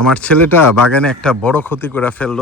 আমার ছেলেটা বাগানে একটা বড় ক্ষতি করে ফেলল।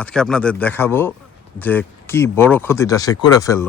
আজকে আপনাদের দেখাবো যে কি বড় ক্ষতিটা সে করে ফেলল।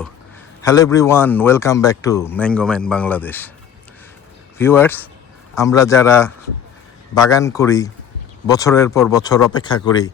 Hello everyone welcome back to mango man Bangladesh viewers আমরা যারা বাগান করি, বছরের পর বছর অপেক্ষা করি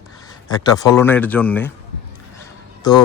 একটা ফলনের জন্যে, তো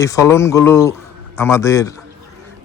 এই ফলনগুলো আমাদের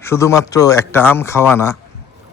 শুধুমাত্র একটা আম খাওয়া না,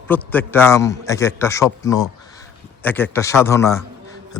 প্রত্যেকটা আম এক একটা স্বপ্ন, এক একটা সাধনা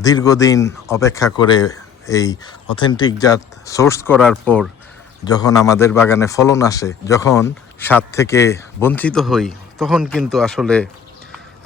দীর্ঘদিন অপেক্ষা করে এই অথেন্টিক জাত সোর্স করার পর যখন আমাদের বাগানে ফলন আসে, যখন স্বাদ থেকে বঞ্চিত হই, তখন কিন্তু আসলে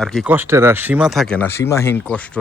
আর কি কষ্টের আর সীমা থাকে না, সীমাহীন কষ্ট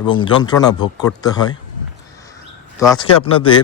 এবং যন্ত্রণা ভোগ করতে হয়। তো আজকে আপনাদের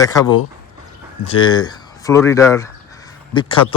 দেখাবো যে ফ্লোরিডার বিখ্যাত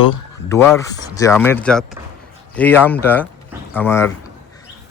ডোয়ার্ফ যে আমের জাত, এই আমটা আমার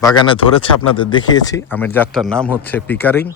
বাগানে ধরেছে, আপনাদের দেখিয়েছি। আমের জাতটার নাম হচ্ছে পিকারিং।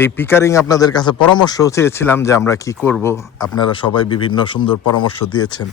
এই পিকারিং আপনাদের কাছে পরামর্শ চেয়েছিলাম যে আমরা কি করব। আপনারা সবাই বিভিন্ন সুন্দর পরামর্শ দিয়েছেন।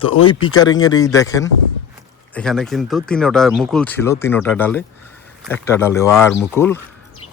তো ওই পিকারিংয়েরই দেখেন, এখানে কিন্তু তিনোটা মুকুল ছিল, তিনোটা ডালে। একটা ডালেও আর মুকুল,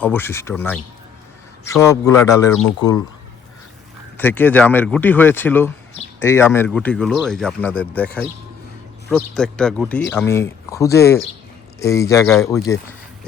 অবশিষ্ট নাই। সবগুলা ডালের মুকুল থেকে যে আমের গুটি হয়েছিল, এই আমের গুটিগুলো এই যে আপনাদের দেখাই, প্রত্যেকটা গুটি আমি খুঁজে এই জায়গায় ওই যে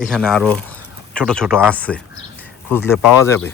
এখানে আরও ছোট ছোট আছে, খুঁজলে পাওয়া যাবে।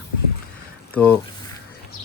তো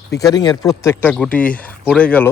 পিকারিংয়ের প্রত্যেকটা গুটি পড়ে গেল।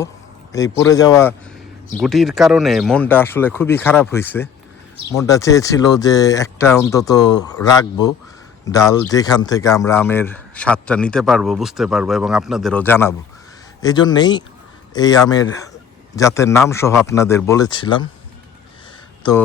এই পড়ে যাওয়া গুটির কারণে মনটা আসলে খুবই খারাপ হয়েছে মনটা চেয়েছিল যে একটা অন্তত রাখব ডাল, যেখান থেকে আমরা আমের স্বাদটা নিতে পারব, বুঝতে পারব এবং আপনাদেরও জানাব। এই জন্যেই এই আমের জাতের নাম সহ আপনাদের বলেছিলাম। তো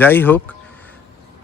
যাই হোক,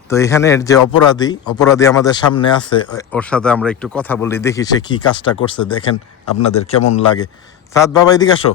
তো এখানের যে অপরাধী অপরাধী আমাদের সামনে আছে ওর সাথে আমরা একটু কথা বলি, দেখি সে কি কাজটা করছে, দেখেন আপনাদের কেমন লাগে। সাদ বাবা, এদিকে আসো।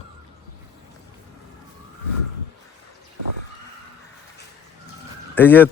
এই যে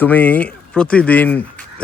তুমি প্রতিদিন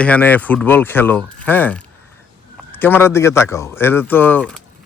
এখানে ফুটবল খেলো হ্যাঁ? ক্যামেরার দিকে তাকাও, এর তো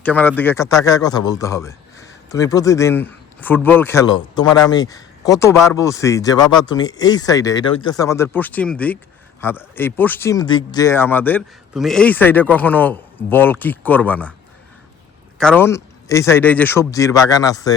ক্যামেরার দিকে তাকায় কথা বলতে হবে। তুমি প্রতিদিন ফুটবল খেলো, তোমার আমি কতবার বলছি যে, বাবা, তুমি এই সাইডে, এটা হইতেছে আমাদের পশ্চিম দিক। এই পশ্চিম দিক যে আমাদের, তুমি এই সাইডে কখনো বল কিক করবা না। কারণ এই সাইডে যে সবজির বাগান আছে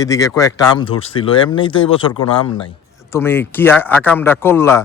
এইদিকে কয়েকটা আম ধরছিল, এমনিই তো এই বছর কোনো আম নাই। তুমি কি আকামটা করলা?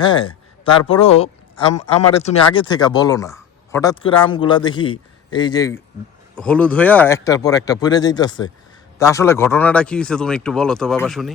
হ্যাঁ তারপরও আম, আমারে তুমি আগে থেকে বলো না। হঠাৎ করে আমগুলা দেখি, এই যে হলুদ হইয়া একটার পর একটা পড়ে যাইতেছে। তা আসলে ঘটনাটা কি হয়েছে তুমি একটু বলো তো বাবা শুনি।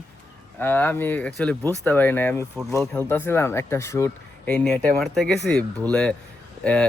আমি অ্যাকচুয়ালি বুঝতে পারি না আমি ফুটবল খেলতেছিলাম একটা শুট এই নেটে মারতে গেছি ভুলে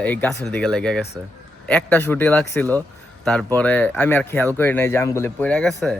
এই গাছের দিকে লেগে গেছে। একটা শুটই লাগছিল তারপরে আমি আর খেয়াল করি নাই যে আমগুলি পড়ে গেছে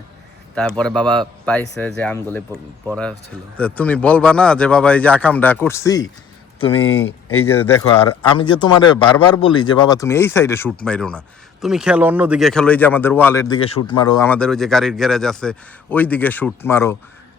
তারপরে বাবা পাইছে যে আমগুলি পড়া ছিল। তুমি বলবা না যে বাবা এই যে আকামটা করছি তুমি এই যে দেখো, আর আমি যে তোমারে বারবার বলি যে, বাবা, তুমি এই সাইডে শ্যুট মারো না। তুমি খেলো অন্য দিকে খেলো, এই যে আমাদের ওয়ালের দিকে শ্যুট মারো, আমাদের ওই যে গাড়ির গ্যারেজ আছে, ওই দিকে শ্যুট মারো।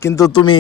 কিন্তু তুমি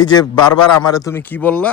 এই যে বারবার আমারে তুমি কি বললা?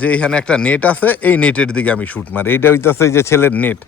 যে, এখানে একটা নেট আছে, এই নেটের দিকে আমি শ্যুট মারি। এইটা হইতাছে যে ছেলের নেট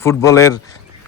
ফুটবলের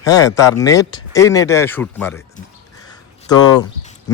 হ্যাঁ তার নেট এই নেটে শ্যুট মারে। তো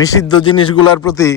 নিষিদ্ধ জিনিসগুলোর প্রতি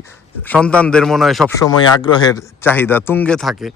সন্তানদের মনে হয় সবসময় আগ্রহের চাহিদা তুঙ্গে থাকে।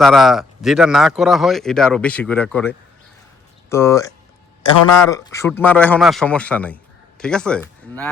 তারা যেটা না করা হয় এটা আরও বেশি করে করে। তো এখন আর শুট মারো এখন আর সমস্যা নাই। ঠিক আছে?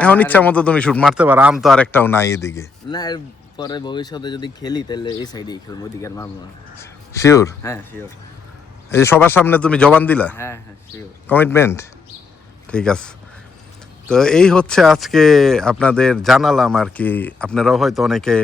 এখন ইচ্ছা মতো তুমি শুট মারতে পারো আম তো আর একটাও নাই এদিকে। না পরে ভবিষ্যতে যদি খেলি তাহলে এই সাইডেই খেলব ওইদিকে আর মারবো শিওর হ্যাঁ শিওর এই সবার সামনে তুমি জবান দিলা? হ্যাঁ হ্যাঁ শিওর কমিটমেন্ট ঠিক আছে। তো এই হচ্ছে আজকে আপনাদের জানালাম আর কি। আপনারাও হয়তো অনেকে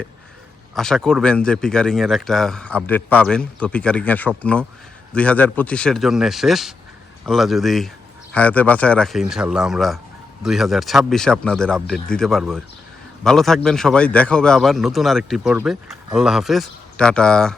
আশা করবেন যে পিকারিংয়ের একটা আপডেট পাবেন। তো পিকারিংয়ের স্বপ্ন দুই হাজার পঁচিশের জন্য শেষ। আল্লাহ যদি হায়াতে বাঁচায় রাখে ইনশাল্লাহ আমরা দুই হাজার ছাব্বিশে আপনাদের আপডেট দিতে পারব। ভালো থাকবেন সবাই। দেখা হবে আবার নতুন আরেকটি পর্বে। আল্লাহ হাফেজ। টাটা।